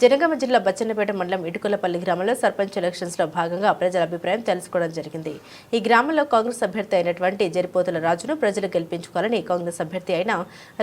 జనగామ జిల్లా బచ్చన్నపేట మండలం ఇటుకలపల్లి గ్రామంలో సర్పంచ్ ఎలక్షన్స్లో భాగంగా ప్రజల అభిప్రాయం తెలుసుకోవడం జరిగింది. ఈ గ్రామంలో కాంగ్రెస్ అభ్యర్థి అయినటువంటి జరిపోతుల రాజును ప్రజలు గెలిపించుకోవాలని కాంగ్రెస్ అభ్యర్థి అయిన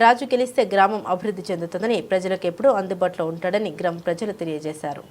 రాజు గెలిస్తే గ్రామం అభివృద్ధి చెందుతుందని ప్రజలకు ఎప్పుడూ అందుబాటులో ఉంటాడని గ్రామ ప్రజలు తెలియజేశారు.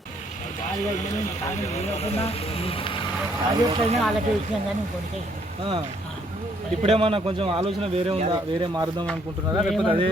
ఇప్పుడేమన్నా కొంచెం ఆలోచన వేరే ఉందా? వేరే మారుదాం అనుకుంటున్నారా? లేకపోతే అదే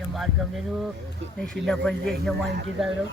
ఏం. ఏం మార్గం లేదు. నేను చిన్న పని చేసిన మా ఇంటి కాదు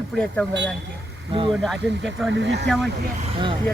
ఇప్పుడు ఎత్తాం కదా అంటే నువ్వు అతనికి ఎత్తాం నువ్వు ఇచ్చామంటే ఇక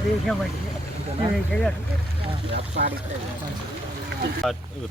నేను.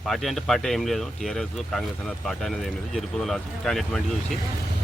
పార్టీ అంటే పార్టీ ఏం లేదు. టీఆర్ఎస్ కాంగ్రెస్ అనేది పార్టీ అనేది ఏం లేదు. జరిపోతుల రాజు క్యాండిడేట్ చూసి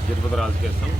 జరిపోతుల రాజుకి వేస్తాం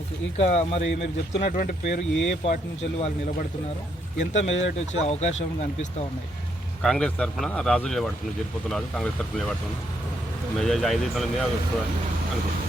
ఓకే ఇక మరి మీరు చెప్తున్నటువంటి పేరు ఏ ఏ పార్టీ నుంచి వెళ్ళి వాళ్ళు నిలబడుతున్నారు? ఎంత మెజారిటీ వచ్చే అవకాశం కనిపిస్తూ ఉన్నాయి? కాంగ్రెస్ తరఫున రాజు నిలబడుతుంది జరిపోతుల రాజు కాంగ్రెస్ తరఫున నిలబడుతున్నాం మెజారిటీ ఐదు ఇతరుల మీద వస్తుందని అనుకుంటున్నాం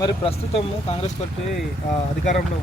మరి ప్రస్తుతము కాంగ్రెస్ పార్టీ అధికారంలో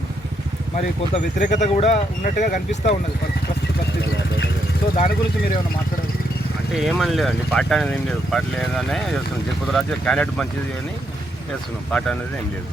మరి కొంత వ్యతిరేకత కూడా ఉన్నట్టుగా కనిపిస్తూ ఉన్నది ప్ర- ప్రస్తుత పరిస్థితి సో దాని గురించి మీరు ఏమైనా మాట్లాడారు అంటే ఏమని లేదండి పార్టీ అనేది ఏం లేదు. పార్టీ లేదనే చేస్తున్నాం. జరిపోతుల రాజు క్యాండిడేట్ మంచిది అని చేస్తున్నాం. పార్టీ అనేది ఏం లేదు.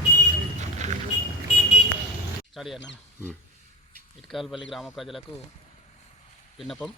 స్టడీ అన్న. ఇటుకాలపల్లి గ్రామ ప్రజలకు విన్నపం.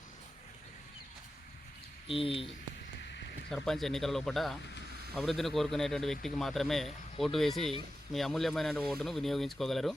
ఈ సర్పంచ్ ఎన్నికల లోపల అభివృద్ధిని కోరుకునేటువంటి వ్యక్తికి మాత్రమే ఓటు వేసి మీ అమూల్యమైన ఓటును వినియోగించుకోగలరు.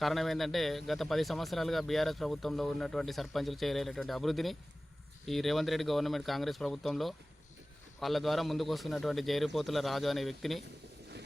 కారణం ఏంటంటే గత పది సంవత్సరాలుగా బీఆర్ఎస్ ప్రభుత్వంలో ఉన్నటువంటి సర్పంచులు చేయలేనటువంటి అభివృద్ధిని ఈ రేవంత్ రెడ్డి గవర్నమెంట్ కాంగ్రెస్ ప్రభుత్వంలో వాళ్ళ ద్వారా ముందుకు వస్తున్నటువంటి జైరిపోతుల రాజు అనే వ్యక్తిని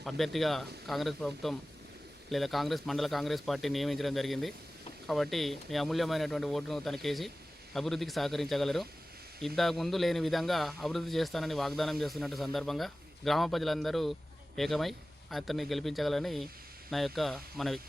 అభ్యర్థిగా కాంగ్రెస్ ప్రభుత్వం లేదా కాంగ్రెస్ మండల కాంగ్రెస్ పార్టీ నియమించడం జరిగింది. కాబట్టి మీ అమూల్యమైనటువంటి ఓటును తనకేసి అభివృద్ధికి సహకరించగలరు. ఇంతకుముందు లేని విధంగా అభివృద్ధి చేస్తానని వాగ్దానం చేస్తున్నట్టు సందర్భంగా గ్రామ ప్రజలందరూ ఏకమై అతన్ని గెలిపించగలని నా యొక్క మనవి.